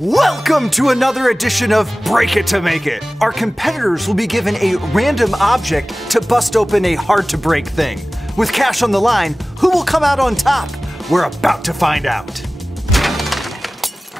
Welcome to another edition of Break It to Make It. Our competitors will be given a random object to bust open a hard to break thing. With cash on the line, who will come out on top? We're about to find out.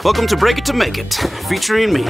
Welcome to Break It to Make It, featuring me.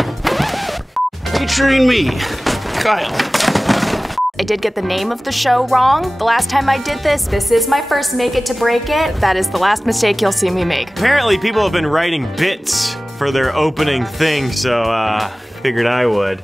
Featuring me, Kyle. I did get the name of the show wrong the last time I did this. This is my first Make It to Break It. That is the last mistake you'll see me make. Apparently, people have been writing bits for their opening thing, so uh, figured I would.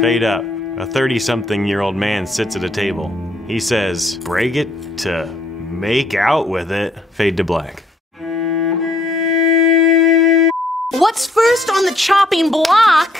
Fade up. A 30 something year old man sits at a table. He says, Break it to make out with it. Fade to black. What's first on the chopping block?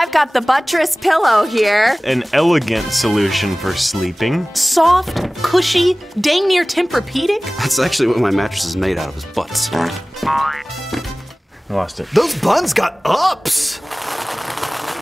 I've got the buttress pillow here. An elegant solution for sleeping. Soft, cushy, dang near Tempur-Pedic? That's actually what my mattress is made out of, is butts. Lost it. Those buns got ups!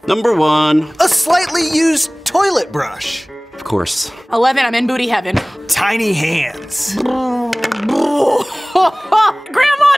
Number one, A slightly used toilet brush. of course. 11, I'm in booty heaven. Tiny hands. Grandma,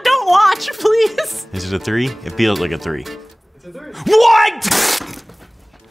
don't watch, please. Is it a three? It feels like a three. it's a What?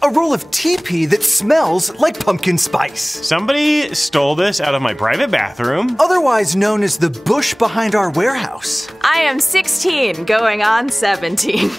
A roll of TP that smells like pumpkin spice. Somebody stole this out of my private bathroom. Otherwise known as the bush behind our warehouse. I am 16, going on 17.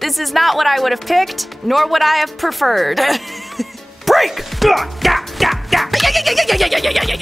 This is not what I would have picked, nor would I have preferred. Break!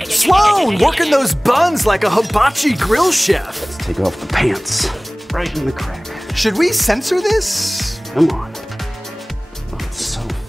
Sloan, working those buns like a hibachi grill chef. Take off the pants. Right in the crack. Should we censor this? Come on.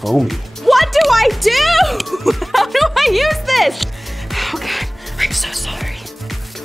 Oh, it's so foamy. what do I do? How do I use this? Oh, okay, I'm so sorry.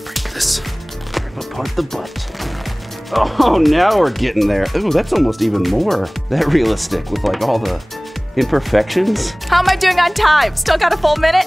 Break this. Rip apart the butt. Oh, now we're getting there. Ooh, that's almost even more that realistic with like all the imperfections. How am I doing on time? Still got a full minute?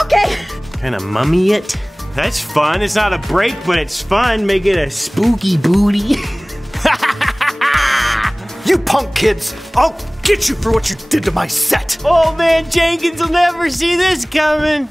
Okay. Kind of mummy it. That's fun. It's not a break, but it's fun. Make it a spooky booty. You punk kids! I'll get you for what you did to my set! Old man Jenkins will never see this coming.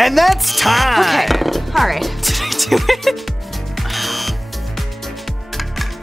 And that's time! Okay, all right. Did I do it?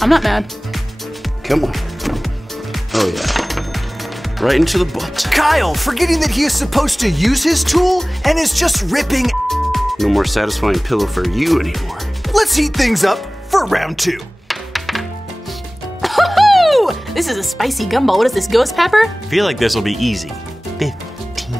I'm not mad. Come on. Oh, yeah. Right into the butt. Kyle, forgetting that he is supposed to use his tool and is just ripping. No more satisfying pillow for you anymore. Let's heat things up for round two. Woohoo! This is a spicy gumbo. What is this, ghost pepper? I feel like this will be easy. 15.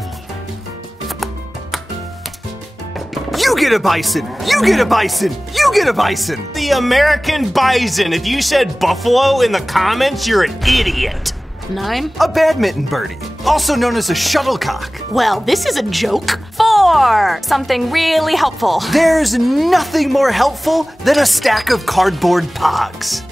You get a bison! You get a bison! You get a bison! The American bison. If you said buffalo in the comments, you're an idiot. Nine. A badminton birdie, also known as a shuttlecock. Well, this is a joke. Four. Something really helpful. There's nothing more helpful than a stack of cardboard pogs.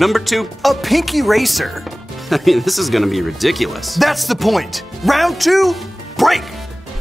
Number two. A pink eraser. I mean, this is gonna be ridiculous. That's the point. Round two, break!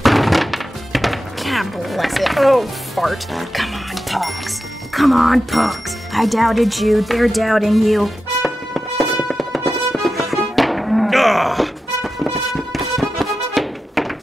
God bless it. Oh, fart. Come on, Pogs. Come on, Pogs. I doubted you. They're doubting you.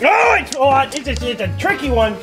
Oh, it's, oh, it's, a, it's a tricky one.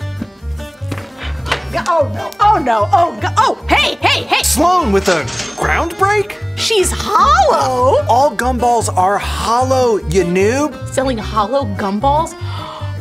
Oh no! Oh no! Oh go- oh! Hey! Hey! Hey! Sloan with a ground break? She's hollow. All gumballs are hollow, you noob. Selling hollow gumballs.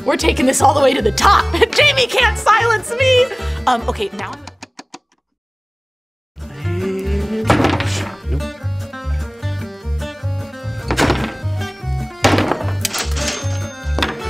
We're taking this all the way to the top. Jamie can't silence me. Um. Okay. Now. I'm-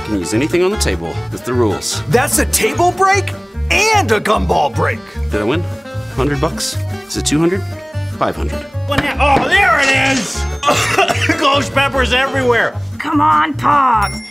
Can use anything on the table. It's the rules. That's a table break and a gumball break. Did I win? 100 bucks? Is it 200? 500. Oh, there it is! Ghost peppers everywhere. Come on, Pogs.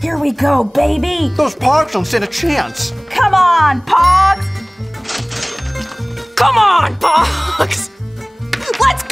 Here we go, baby. Those pogs don't stand a chance. Come on, Pogs. Come on, Pogs.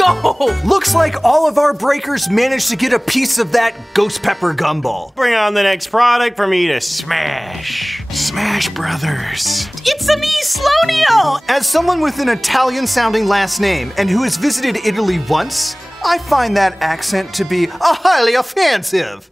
Let's go. Looks like all of our breakers managed to get a piece of that ghost pepper gumball. Bring on the next product for me to smash. Smash Brothers. It's a me, Slonio. As someone with an Italian sounding last name and who has visited Italy once, I find that accent to be a highly offensive.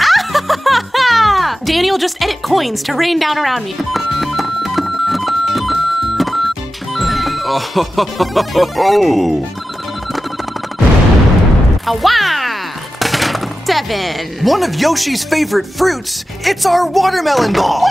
Ah! Danny will just edit coins to rain down around me. Oh, A wah! Seven. One of Yoshi's favorite fruits, it's our watermelon ball.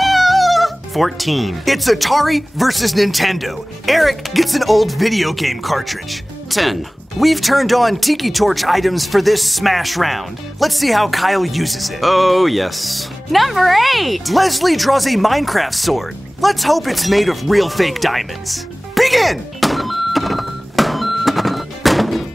14. It's Atari versus Nintendo. Eric gets an old video game cartridge. 10. We've turned on Tiki Torch items for this Smash round. Let's see how Kyle uses it. Oh, yes. Number eight. Leslie draws a Minecraft sword. Let's hope it's made of real fake diamonds. Begin!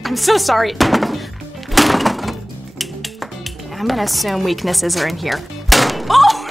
I'm so sorry. I'm gonna assume weaknesses are in here. Oh!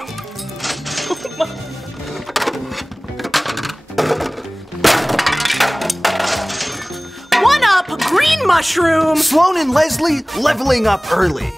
One up, green mushroom. Sloan and Leslie leveling up early.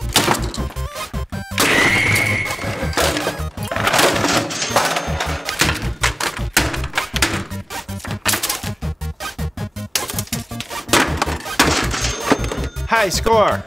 High score.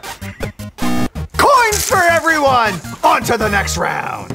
Coins for everyone! On to the next round.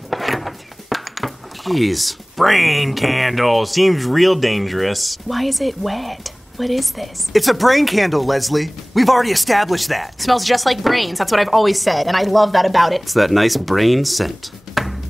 Jeez. Brain candle. Seems real dangerous. Why is it wet? What is this? It's a brain candle, Leslie. We've already established that. Smells just like brains. That's what I've always said, and I love that about it. It's that nice brain scent.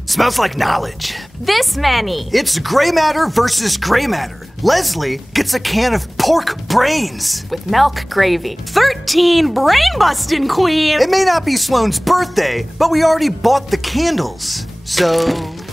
Smells like knowledge. This many. It's gray matter versus gray matter. Leslie gets a can of pork brains. With milk gravy. 13 brain busting queen. It may not be Sloane's birthday, but we already bought the candles. So,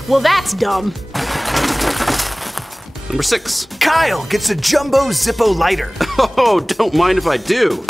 Well, that's dumb. Number 6. Kyle gets a jumbo Zippo lighter. Oh, don't mind if I do.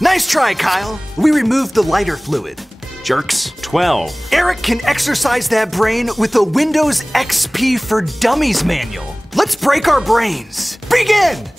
nice try, Kyle. We removed the lighter fluid. Jerks. 12. Eric can exercise that brain with a Windows XP for Dummies manual. Let's break our brains. Begin!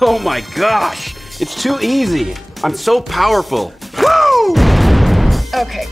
Oh my gosh. It's too easy. I'm so powerful. Woo! Okay.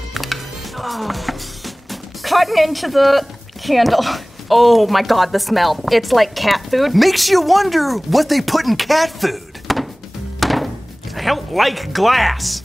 Cutting into the candle. Oh my god, the smell. It's like cat food. Makes you wonder what they put in cat food. I don't like glass.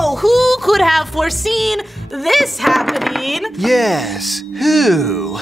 Oh, who could have foreseen this happening? Yes, who?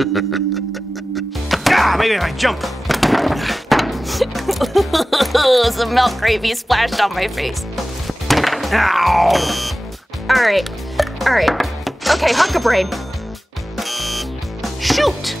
Ah, maybe if I jump. Some milk gravy splashed on my face. Ow. Alright. Alright. Okay, hunk a brain. Shoot!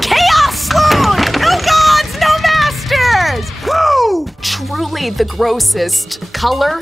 Chaos Sloan! No gods, no masters! Woo! Truly the grossest color.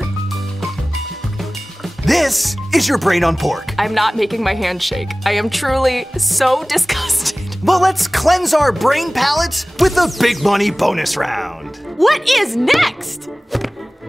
This is your brain on pork. I'm not making my hand shake. I am truly so disgusted. Well, let's cleanse our brain palates with a big money bonus round. What is next?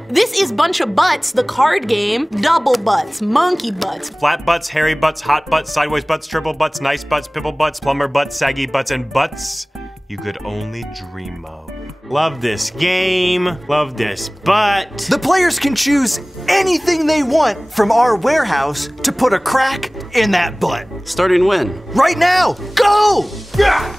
This is Bunch of Butts, the card game. Double butts, monkey butts. Flat butts, hairy butts, hot butts, sideways butts, triple butts, nice butts, pimple butts, plumber butts, saggy butts, and butts you could only dream of. Love this game. Love this butt. The players can choose anything they want from our warehouse to put a crack in that butt. Starting when? Right now, go! Yeah!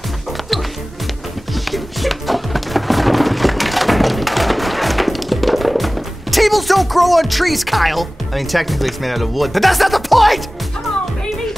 Tables don't grow on trees, Kyle. I mean, technically it's made out of wood, but that's not the point! Come on, baby.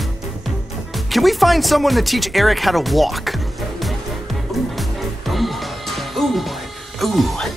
Can we find someone to teach Eric how to walk? Uh,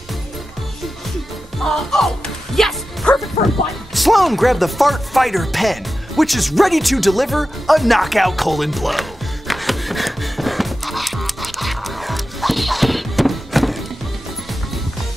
oh, yes, perfect for a butt. Sloan grabbed the Fart Fighter pen, which is ready to deliver a knockout colon blow.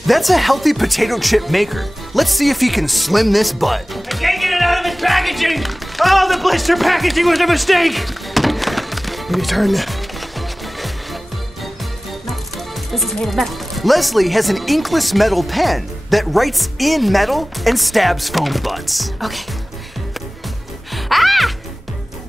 That's a healthy potato chip maker. Let's see if he can slim this butt. I can't get it out of its packaging. Oh, the blister packaging was a mistake. This is made of metal. Leslie has an inkless metal pen that writes in metal and stabs foam butts. Okay. Ah!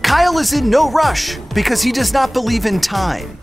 Kyle is in no rush because he does not believe in time.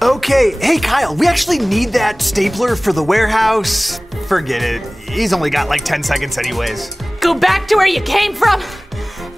Okay, hey Kyle, we actually need that stapler for the warehouse. Forget it. He's only got like 10 seconds anyways. Go back to where you came from.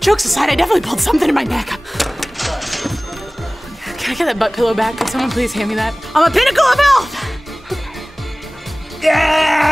Jokes aside, I definitely pulled something in my neck. Can I get that butt pillow back? Could someone please hand me that? I'm a pinnacle of health! Yeah!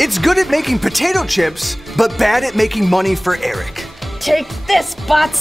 It's good at making potato chips, but bad at making money for Eric. Take this, butt.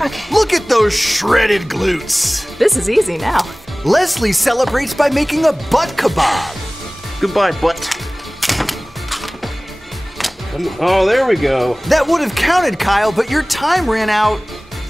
Okay. Look at those shredded glutes. This is easy now. Leslie celebrates by making a butt kebab. Goodbye, butt. Come on. Oh, there we go. That would have counted, Kyle, but your time ran out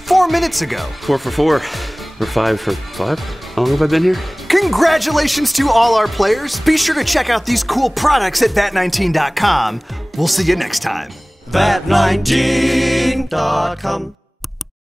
four minutes ago. Four for four. Or five for five? How long have I been here? Congratulations to all our players. Be sure to check out these cool products at Vat19.com. We'll see you next time. Vat19.com.